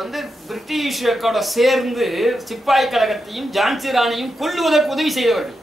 வந்து பிரிட்டிஷோட சேர்ந்து சிப்பாய் கழகத்தையும் ஜான்சி ராணியும் கொல்லுவதற்கு உதவி செய்தவர்கள்.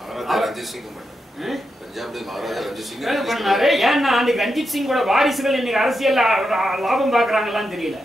மகாராஜா ரஞ்சித் சிங் பண்ணார்? ஏன்னா அன்னைக்கு ரஞ்சித் சிங்கோட வாரிசுகள் இன்னைக்கு அரசியல் லாபம் பார்க்கறாங்களான்னு தெரியல.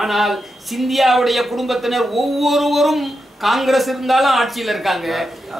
ஆனால் சிந்தியாவுடைய குடும்பத்தினர் ஒவ்வொருவரும் காங்கிரஸ் இருந்தாலும் ஆட்சியில இருக்காங்க.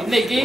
இன்னைக்கு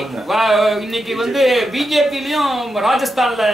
இன்னைக்கு வந்து பிஜேபிலையும் ராஜஸ்தான்ல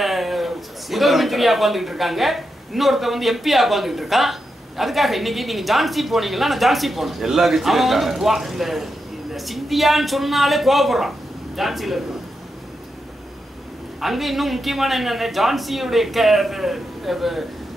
முதல் மந்திரியா உட்காந்துக்கிட்டு இருக்காங்க. இன்னொருத்த வந்து எம்பியா உட்காந்துக்கிட்டு இருக்கான். அதுக்காக இன்னைக்கு நீங்க ஜான்சி போனீங்கன்னா நான் ஜான்சி போனேன் எல்லா அவன் வந்து இந்த சிந்தியான்னு சொன்னாலே கோவப்படுறான். ஜான்சியில் இருக்கிறான் அங்க இன்னும் முக்கியமான என்னன்னா ஜான்சியுடைய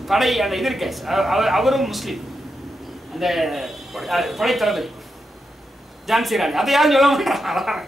படை அந்த இது இருக்கே அவ- அவ- அவரும் முஸ்லீம். அந்த படை தளபதி ஜான்சி ராணி. அதை யாரும் சொல்ல மாட்டாங்க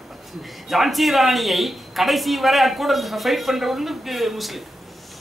ஜான்சி ராணியை கடைசி வரை கூட ஃபைட் பண்றவர் வந்து முஸ்லீம்.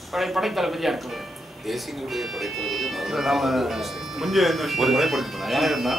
படை படை தளபதியா இருக்கிறவர் தேசியங்களுடைய படைத்தளபதி சிங். கொஞ்சம் இந்த விஷயத்தை முறைப்படுத்திக்கலாம் ஏன்னா என்ன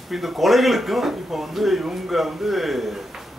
இப்போ இந்த கொலைகளுக்கும் இப்போ வந்து இவங்க வந்து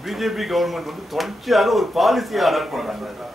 பிஜேபி கவர்மெண்ட் வந்து தொடர்ச்சியாக ஒரு பாலிசியை அடாப்ட் பண்றாங்க.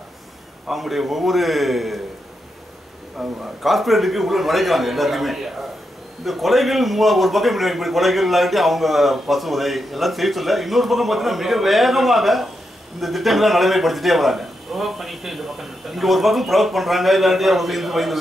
அவங்களுடைய ஒவ்வொரு கார்பரேட்டுக்கு உள்ள நுழைக்கிறாங்க எல்லாத்தையுமே. இந்த கொலைகள் மூலம் ஒரு பக்கம் இப்படி இப்படி கொலைகள் இல்லாட்டி அவங்க பசுவதை எல்லாம் செய்ய சொல்ல இன்னொரு பக்கம் பார்த்தீங்கன்னா மிக வேகமாக இந்த திட்டங்களை நடைமுறைப்படுத்திட்டே வராங்க. ப்ரோவோக் பண்ணிட்டு இந்த பக்கம் இங்க. ஒரு பக்கம் ப்ரொவோக் பண்றாங்க இல்லாட்டி அவங்க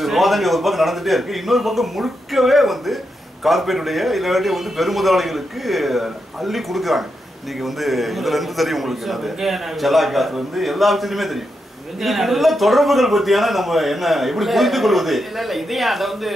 விவாதங்கள் ஒரு பக்கம் நடந்துட்டே இருக்கு. இன்னொரு பக்கம் முழுக்கவே வந்து கார்பரேட்டுடைய இல்லாட்டி வந்து பெருமுதலாளிகளுக்கு அள்ளி கொடுக்குறாங்க. இன்னைக்கு வந்து இதுல இருந்து தெரியும் உங்களுக்கு என்னது? செலாக்காத்துல இருந்து எல்லா விஷயத்துலயுமே தெரியும் இதுக்குள்ள தொடர்புகள் பத்தியான நம்ம என்ன எப்படி புரிந்து கொள்வது? இல்ல இல்ல இதையே அதை வந்து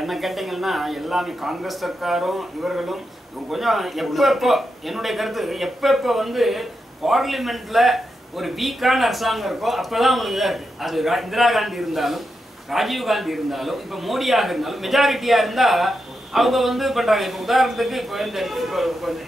என்ன கேட்டீங்கன்னா எல்லாமே காங்கிரஸ் சர்க்காரும் இவர்களும் கொஞ்சம் எப்ப எப்போ என்னுடைய கருத்து எப்ப எப்ப வந்து பார்லிமெண்ட்ல ஒரு வீக்கான அரசாங்கம் இருக்கோ அப்பதான் உங்களுக்கு இதா இருக்கு. அது இந்திரா காந்தி இருந்தாலும் ராஜீவ் காந்தி இருந்தாலும் இப்ப மோடியாக இருந்தாலும் மெஜாரிட்டியா இருந்தா அவங்க வந்து பண்றாங்க. இப்ப உதாரணத்துக்கு இப்போ இந்த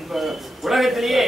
இப்போ உலகத்திலேயே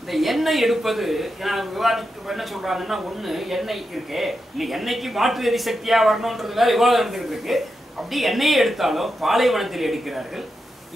இந்த எண்ணெய் எடுப்பது நான் விவாதிக்க இப்ப என்ன சொல்றாங்கன்னா ஒண்ணு எண்ணெய் இருக்கே. இன்னைக்கு எண்ணெய்க்கு மாற்று எரிசக்தியா வரணுன்றது வேற விவாதம் நடந்துகிட்டு இருக்கு அப்படி எண்ணெயை எடுத்தாலும் பாலைவனத்தில் எடுக்கிறார்கள்.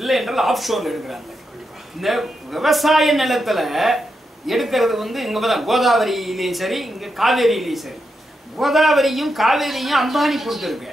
இல்லை என்றால் ஆஃப் ஷோர்ல எடுக்கிறாங்க இந்த விவசாய நிலத்துல எடுக்கிறது வந்து இங்க தான் கோதாவரியிலையும் சரி இங்க காவேரியிலையும் சரி. கோதாவரியும் காவேரியும் அம்பானி கொடுத்துருக்கு.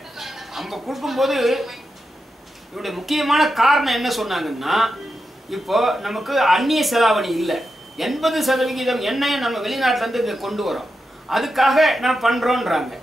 அவங்க கொடுக்கும்போது இவருடைய முக்கியமான காரணம் என்ன சொன்னாங்கன்னா இப்போ நமக்கு அந்நிய செலாவணி இல்லை. எண்பது சதவிகிதம் எண்ணெயை நம்ம வெளிநாட்டிலேருந்து கொண்டு வரோம். அதுக்காக நான் பண்ணுறோன்றாங்க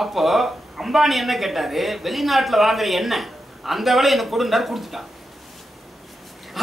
அப்போது அம்பானி என்ன கேட்டாரு? வெளிநாட்டில் வாங்குற எண்ணெய் அந்த வேலை எனக்கு கொடுந்தாரு கொடுத்துட்டான்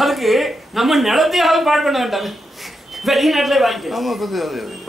அதுக்கு நம்ம நிலத்தையாவது பாடு பண்ண வேண்டாம். வெளிநாட்டுல வாங்கிக்கலாம்.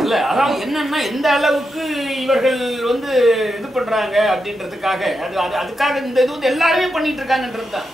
இல்ல அதாவது என்னன்னா எந்த அளவுக்கு இவர்கள் வந்து இது பண்றாங்க அப்படின்றதுக்காக அது அது அதுக்காக இந்த இது வந்து எல்லாருமே பண்ணிட்டு இருக்காங்கன்றது தான்.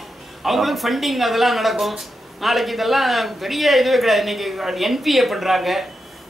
அவங்களுக்கு ஃபண்டிங் அதெல்லாம் நடக்கும். நாளைக்கு இதெல்லாம் பெரிய இதுவே கிடையாது. இன்னைக்கு என்பிஏ பண்றாங்க.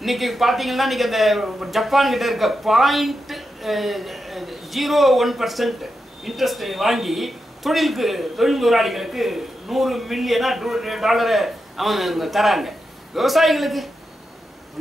இன்னைக்கு பாத்தீங்கன்னா இன்னைக்கு அந்த ஜப்பான் கிட்ட இருக்க point zero one percent interest வாங்கி தொழிலுக்கு தொழில் முதலாளிகளுக்கு நூறு மில்லியனா டாலரை அவன் தராங்க. விவசாயிகளுக்கு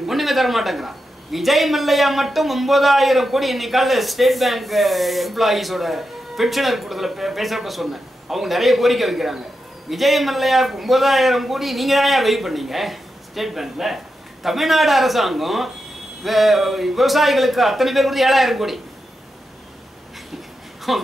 ஒண்ணுமே தர மாட்டேங்கிறான் விஜய் மல்லையா மட்டும் ஒன்பதாயிரம் கோடி இன்னைக்கால ஸ்டேட் பேங்க் எம்ப்ளாயீஸோட பென்ஷனர் கூட்டத்தில் பே பேசுறப்ப சொன்னேன் அவங்க நிறைய கோரிக்கை வைக்கிறாங்க விஜய் மல்லையா ஒன்பதாயிரம் கோடி நீங்க தான் வெயிட் பண்ணீங்க ஸ்டேட் பேங்க்ல தமிழ்நாடு அரசாங்கம் விவசாயிகளுக்கு அத்தனை பேர் கொடுத்து ஏழாயிரம் கோடி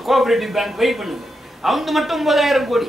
கோஆபரேட்டிவ் பேங்க் வெயிட் பண்ணுது அவங்க மட்டும் ஒன்பதாயிரம் கோடி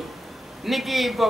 இன்னைக்கு இப்போ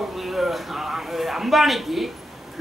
அம்பானிக்கு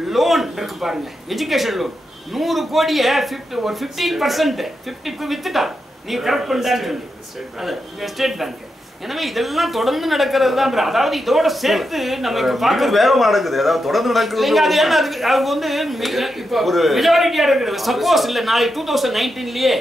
லோன் இருக்கு பாருங்க. எஜுகேஷன் லோன் நூறு கோடியை ஃபிஃப்டி ஒரு ஃபிஃப்டீன் பர்சன்ட் ஃபிஃப்டிக்கு வித்துட்டான். நீ கரெக்ட் பண்ணிட்டான்னு சொல்லி. அது ஸ்டேட் பேங்க் எனவே இதெல்லாம் தொடர்ந்து நடக்கிறது தான் அதாவது இதோட சேர்த்து நம்ம இப்ப மிக பார்க்கறது வேகமா நடக்குது. அதாவது தொடர்ந்து இல்லைங்க அது என்ன நடக்குது அதுக்கு அவங்க வந்து மிக- இப்போ ஒரு- மெஜாரிட்டியா இருக்கிறது. சப்போஸ் இல்ல நாளைக்கு டூ தௌசண்ட் நைன்டீன்லயே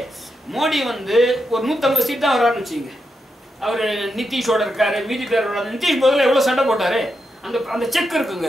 மோடி வந்து ஒரு நூத்தம்பது சீட் தான் வரான்னு வச்சுங்க அவர் நிதிஷோட இருக்காரு மீதி பேரோட நிதிஷ் பதிலா எவ்வளவு சண்டை போட்டாரு? அந்த அந்த செக் இருக்குங்க.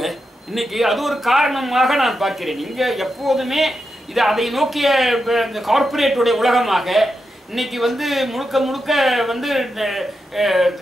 இன்னைக்கு அது ஒரு காரணமாக நான் பார்க்கிறேன். இங்க எப்போதுமே இது அதை நோக்கிய இப்ப இந்த கார்ப்பரேட்டுடைய உலகமாக இன்னைக்கு வந்து முழுக்க முழுக்க வந்து இந்த,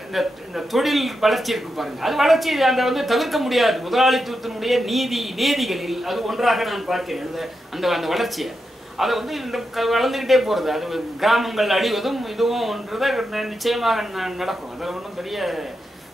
இந்த இந்த தொழில் வளர்ச்சி இருக்கு பாருங்க. அது வளர்ச்சி அந்த வந்து தவிர்க்க முடியாது. முதலாளித்துவத்தினுடைய நீதி நீதிகளில் அது ஒன்றாக நான் பார்க்கிறேன். அந்த அந்த அந்த வளர்ச்சியை. அதை வந்து இந்த க- வளர்ந்துக்கிட்டே போகிறது அது கிராமங்கள் அழிவதும் இதுவும் ஒன்றதை நிச்சயமாக நடக்கும். அதில் ஒன்றும் பெரிய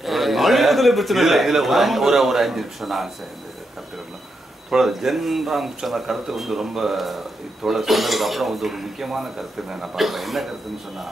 அஹ், மாநிலத்துல பிரச்சனை இதுல இல்லை. இதுல ஒரு. ஒரு ஒரு அஞ்சு நிமிஷம் நான் கருத்துக்கள்லாம் தோழர் ஜென்ராம் சொன்ன கருத்து வந்து ரொம்ப தோழர் சொன்னதுக்கு அப்புறம் வந்து ஒரு முக்கியமான கருத்து நான் பார்க்குறேன். என்ன கருத்துன்னு சொன்னா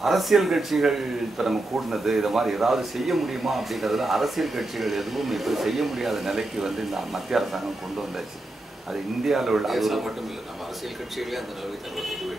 அரசியல் கட்சிகள் இப்போ நம்ம கூடினது இதை மாதிரி ஏதாவது செய்ய முடியுமா அப்படிங்கிறதுல அரசியல் கட்சிகள் எதுவும் இப்போ செய்ய முடியாத நிலைக்கு வந்து இந்த மத்திய அரசாங்கம் கொண்டு வந்தாச்சு. அது இந்தியாவில் உள்ள மட்டும் இல்லை நம்ம அரசியல் கட்சிகளே அந்த நிலைமை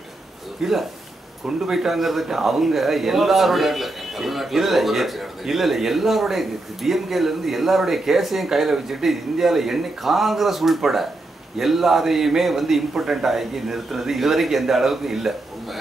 இல்ல. கொண்டு போயிட்டாங்கிறதுக்கு அவங்க எல்லாருடைய இல்ல இல்ல. இல்ல எல்லாருடைய டிஎம்கேல இருந்து எல்லாருடைய கேஸையும் கையில வச்சுட்டு இந்தியால எண்ணி காங்கிரஸ் உள்பட எல்லாரையுமே வந்து இம்பார்ட்டன்ட் ஆகி நிறுத்துனது இதுவரைக்கும் எந்த அளவுக்கு இல்ல. உண்மை.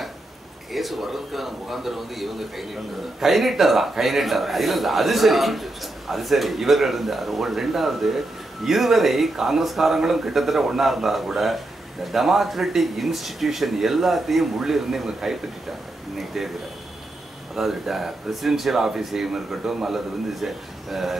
கேஸ் வர்றதுக்கான முகாந்திரம் வந்து இவங்க கை நீட்டது கை நீட்டதான் கை நீட்டதான் இல்ல இல்ல அது சரி. அது சரி. இவர்கள் இருந்தார் ஒரு ரெண்டாவது இதுவரை காங்கிரஸ்காரங்களும் கிட்டத்தட்ட ஒண்ணா இருந்தா கூட இந்த டெமோக்ராட்டிக் இன்ஸ்டிடியூஷன் எல்லாத்தையும் உள்ளிருந்து இவங்க கைப்பற்றிட்டாங்க. இன்னைக்கு தேதியில். அதாவது பிரசிடென்ஷியல் ஆஃபீஸையும் இருக்கட்டும் அல்லது வந்து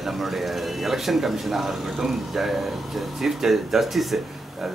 நம்மளுடைய எலெக்ஷன் கமிஷனாக இருக்கட்டும் சீஃப் ஜஸ்டிஸ்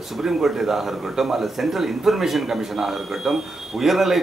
சுப்ரீம் கோர்ட் இதாக இருக்கட்டும் அல்லது சென்ட்ரல் இன்ஃபர்மேஷன் கமிஷனாக இருக்கட்டும் உயர்நிலை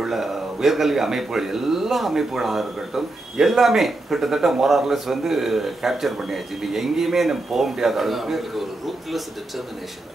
உள்ள உயர்கல்வி அமைப்புகள் எல்லா அமைப்புகளாக இருக்கட்டும் எல்லாமே கிட்டத்தட்ட மோரார்லெஸ் வந்து கேப்சர் பண்ணியாச்சு. இப்போ எங்கேயுமே நம்ம போக முடியாத அளவுக்கு ஒரு ரூத்லெஸ் டிட்டர்மினேஷன்.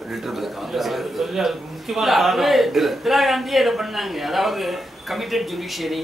இந்திரா காந்தியே இதை பண்ணாங்க. அதாவது கமிட்டட் ஜுடிஷியரி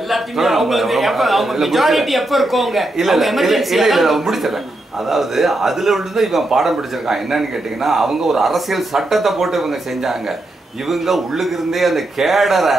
எல்லாத்தையுமே அவங்களுக்கு எப்ப அவங்க மெஜாரிட்டி எப்ப இருக்கோங்க இல்ல இல்ல இல்ல அதாவது அதுல இருந்து இவன் பாடம் படிச்சிருக்கான். என்னன்னு கேட்டீங்கன்னா அவங்க ஒரு அரசியல் சட்டத்தை போட்டு இவங்க செஞ்சாங்க. இவங்க உள்ளுக்கு இருந்தே அந்த கேடரை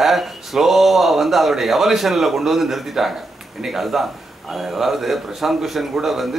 ஸ்லோவா வந்து அதோடைய எவல்யூஷன்ல கொண்டு வந்து நிறுத்திட்டாங்க. இன்னைக்கு அதுதான். அதாவது பிரசாந்த் பூஷன் கூட வந்து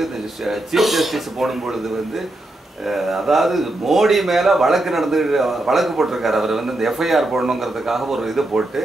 சீஃப் ஜஸ்டிஸ் போடும் பொழுது வந்து அதாவது மோடி மேல வழக்கு நடந்து வழக்கு போட்டிருக்காரு. அவர் வந்து இந்த எஃப்ஐஆர் போடணுங்கிறதுக்காக ஒரு இது போட்டு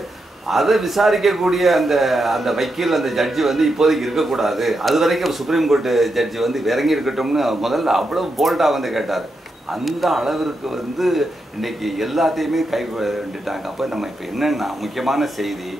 அதை விசாரிக்கக்கூடிய அந்த அந்த வக்கீல் அந்த ஜட்ஜி வந்து இப்போதைக்கு இருக்கக்கூடாது. அது வரைக்கும் சுப்ரீம் கோர்ட் ஜட்ஜி வந்து இறங்கி இருக்கட்டும்னு முதல்ல அவ்வளவு போல்டாக வந்து கேட்டார். அந்த அளவிற்கு வந்து இன்னைக்கு எல்லாத்தையுமே கைவிட்டுட்டாங்க அப்போ நம்ம இப்போ என்னென்னா முக்கியமான செய்தி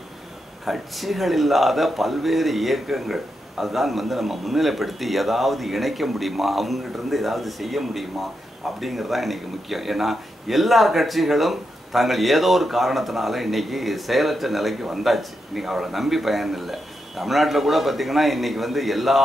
கட்சிகள் இல்லாத பல்வேறு இயக்கங்கள் அதுதான் வந்து நம்ம முன்னிலைப்படுத்தி ஏதாவது இணைக்க முடியுமா? அவங்ககிட்ட இருந்து ஏதாவது செய்ய முடியுமா? அப்படிங்கிறது தான் இன்னைக்கு முக்கியம். ஏன்னா எல்லா கட்சிகளும் தாங்கள் ஏதோ ஒரு காரணத்தினால இன்னைக்கு செயலற்ற நிலைக்கு வந்தாச்சு. இன்னைக்கு அவளை நம்பி பயன் இல்லை. தமிழ்நாட்டில் கூட பார்த்தீங்கன்னா இன்னைக்கு வந்து எல்லா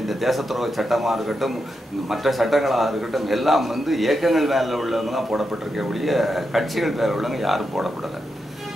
இந்த தேசத்துறவு சட்டமாக இருக்கட்டும் இந்த மற்ற சட்டங்களாக இருக்கட்டும் எல்லாம் வந்து இயக்கங்கள் மேலே உள்ளவங்க தான் போடப்பட்டிருக்கக்கூடிய கட்சிகள் மேலே உள்ளவங்க யாரும் போடப்படலை.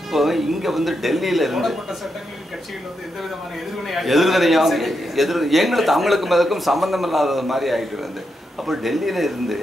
இப்போ இங்கே வந்து டெல்லியில இருந்து போடப்பட்ட சட்டங்களின் கட்சிகள் வந்து எந்த விதமான எதிர்வினை எதிர்வினையும் செய்யல. எதிர் எங்களுக்கு அவங்களுக்கும் அதுக்கும் சம்பந்தம் இல்லாத மாதிரி ஆயிட்டு வந்து அப்போ டெல்லியில இருந்து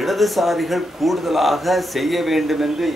இடதுசாரிகள் கூடுதலாக செய்ய வேண்டும் என்று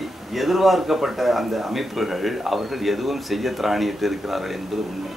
எதிர்பார்க்கப்பட்ட அந்த அமைப்புகள் அவர்கள் எதுவும் செய்ய திராணியிட்டு இருக்கிறார்கள் என்பது உண்மை.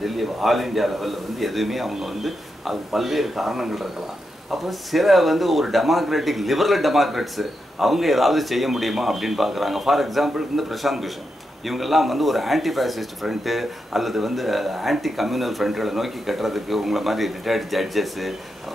டெல்லி ஆல் இந்தியா லெவலில் வந்து எதுவுமே அவங்க வந்து அது பல்வேறு காரணங்கள் இருக்கலாம். அப்போ சில வந்து ஒரு டெமோக்ராட்டிக் லிபரல் டெமோக்ராட்ஸு அவங்க ஏதாவது செய்ய முடியுமா அப்படின்னு பார்க்குறாங்க. ஃபார் எக்ஸாம்பிள் இந்த பிரசாந்த் கிஷன். இவங்கெல்லாம் வந்து ஒரு ஆன்டி ஃபேசிஸ்ட் ஃப்ரண்ட்டு அல்லது வந்து ஆன்டி கம்யூனல் ஃப்ரண்ட்களை நோக்கி கட்டுறதுக்கு உங்களை மாதிரி ரிட்டையர்ட் ஜட்ஜஸ்ஸு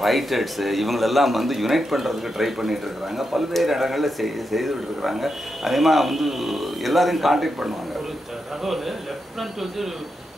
ரைட்டர்ஸு இவங்களெல்லாம் வந்து யுனைட் பண்ணுறதுக்கு ட்ரை பண்ணிட்டு இருக்கிறாங்க. பல்வேறு இடங்களில் செய் செய்துட்டு இருக்கிறாங்க. அதே மாதிரி வந்து எல்லாரையும் காண்டாக்ட் பண்ணுவாங்க. லெப்டினன்ட் வந்து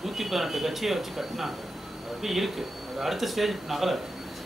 நூற்றி பதினெட்டு கட்சியை வச்சு கட்டினாங்க. அது அப்படியே இருக்கு. அது அடுத்த ஸ்டேஜ் நகர.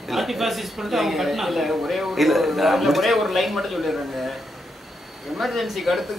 இல்ல. ஆன்டி ஃபேசிஸ்ட் பண்ணிட்டு அவங்க இல்ல, கட்டினாங்க. ஒரே ஒரு இல்ல, நான் இல்ல, ஒரே ஒரு லைன் மட்டும் சொல்லிடுறாங்க. எமர்ஜென்சிக்கு அடுத்து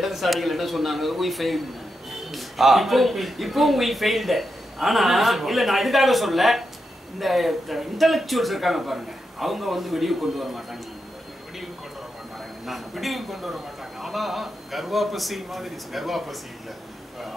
இடதுசாரிகள் என்ன சொன்னாங்க? Failed. ஆ. இப்போ இப்பவும் we failed. ஆனா இல்ல நான் இதுக்காக சொல்ல இந்த இன்டெலெக்சுவல்ஸ் இருக்காங்க பாருங்க. அவங்க வந்து வெடிவு கொண்டு வர மாட்டாங்க. விடிவு கொண்டு வர மாட்டாங்க. நான் விடிவு கொண்டு வர மாட்டாங்க. ஆனா கர்வாபசி மாதிரி கர்வாபசி இல்ல.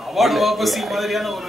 அவார்டு வாபசி மாதிரியான ஒரு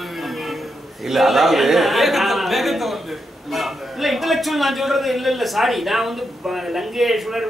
இல்ல, அதாவது- வேகத்தை வந்து. இல்ல இன்டெலெக்சுவல் நான் சொல்றது இல்ல இல்ல சாரி நான் வந்து லங்கேஸ்வரர்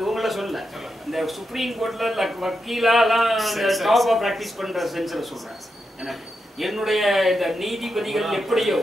இவங்கள சொல்ல இந்த சுப்ரீம் கோர்ட்ல வக்கீலாலாம் சரி, டாப்பா. பிராக்டிஸ் பண்ற சென்ஸ்ல சொல்றேன் எனக்கு என்னுடைய இந்த நீதிபதிகள் எப்படியோ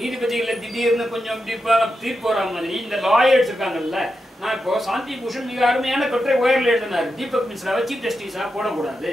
நீதிபதிகள் திடீர்னு கொஞ்சம் இப்படி தீர்ப்பு வரா மாதிரி இந்த லாயர்ஸ் இருக்காங்கல்ல. நான் இப்போ சாந்தி பூஷன் மிக அருமையான கட்டுரை ஒயர்ல எழுதினார். தீபக் மிஸ்ராவை சீஃப் ஜஸ்டிஸா போடக்கூடாது.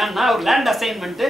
ஏன்னா ஒரு லேண்ட் அசைன்மெண்ட்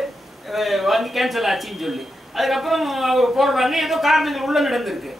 வந்து கேன்சல் ஆச்சுன்னு சொல்லி. அதுக்கப்புறம் அவர் போடுறாங்க ஏதோ காரணங்கள் உள்ள நடந்திருக்கு.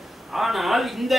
ஆனால் இந்த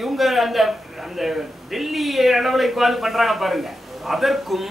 இவங்க அந்த அந்த டெல்லி அளவில் இப்போ பண்றாங்க பாருங்க. அதற்கும்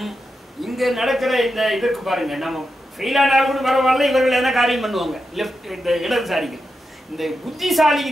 இங்க நடக்கிற இந்த இதற்கு பாருங்க நம்ம ஃபெயில் ஆனாலும் கூட பரவாயில்ல இவர்கள் என்ன காரியம் பண்ணுவாங்க? லெஃப்ட் இந்த இடதுசாரிகள். இந்த புத்திசாலி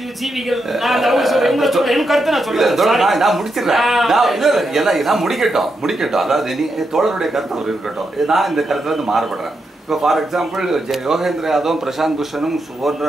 நான் முடிச்சிடுறேன். நான் நான் முடிக்கட்டும். முடிக்கட்டும். அதாவது நீ தோழருடைய கருத்து ஒரு இருக்கட்டும். நான் இந்த கருத்துல இருந்து மாறுபடுறேன். இப்போ ஃபார் எக்ஸாம்பிள் யோகேந்திர யாதவும் பிரசாந்த் பூஷனும் போன்ற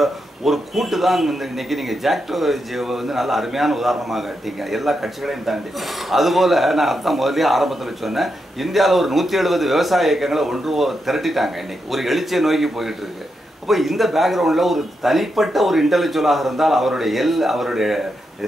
ஒரு கூட்டு தான் இன்னைக்கு நீங்கள் ஜாக்டோ வந்து நல்ல அருமையான உதாரணமாக காட்டிங்க எல்லா கட்சிகளையும் தாண்டி. அதுபோல் நான் அதான் முதல்லயே ஆரம்பத்தில் சொன்னேன். இந்தியாவில் ஒரு நூற்றி எழுபது விவசாய இயக்கங்களை ஒன்று திரட்டிட்டாங்க இன்னைக்கு. ஒரு எழுச்சியை நோக்கி போயிட்டு இருக்கு. அப்போ இந்த பேக்ரவுண்டில் ஒரு தனிப்பட்ட ஒரு இன்டெலெக்சுவலாக இருந்தால் அவருடைய எல் அவருடைய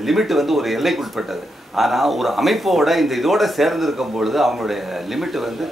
லிமிட் வந்து ஒரு எல்லைக்குட்பட்டது. ஆனால் ஒரு அமைப்போட இந்த இதோட சேர்ந்து இருக்கும் பொழுது அவங்களுடைய லிமிட் வந்து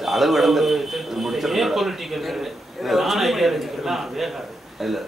நான் ஐடியாலஜிக்கெல்லாம் வேகாது. இல்லை.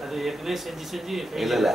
இல்ல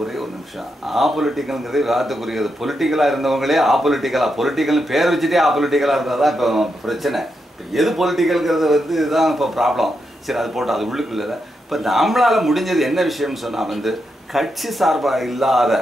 ஒரே ஒரு நிமிஷம். ஆபொலிட்டிக்கல்ங்கிறது விவாதத்துக்குரியது. பொலிட்டிக்கலா இருந்தவங்களே ஆபொலிட்டிக்கலா பொலிட்டிக்கல் பேர் வச்சுட்டே ஆபொலிட்டிக்கலா இருந்தா தான் இப்போ பிரச்சனை. இப்போ எது பொலிட்டிக்கல்ங்கிறது வந்து இதுதான் இப்போ ப்ராப்ளம் சரி அது போட்டு அது உள்ளுக்குள்ள இப்போ நம்மளால் முடிஞ்சது என்ன விஷயம்னு சொன்னா வந்து கட்சி சார்பா இல்லாத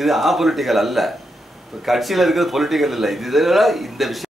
இது ஆ பொலிட்டிக்கல் அல்ல. இப்போ கட்சியில இருக்கிறது பொலிட்டிக்கல் இல்லை. இது இந்த விஷயம்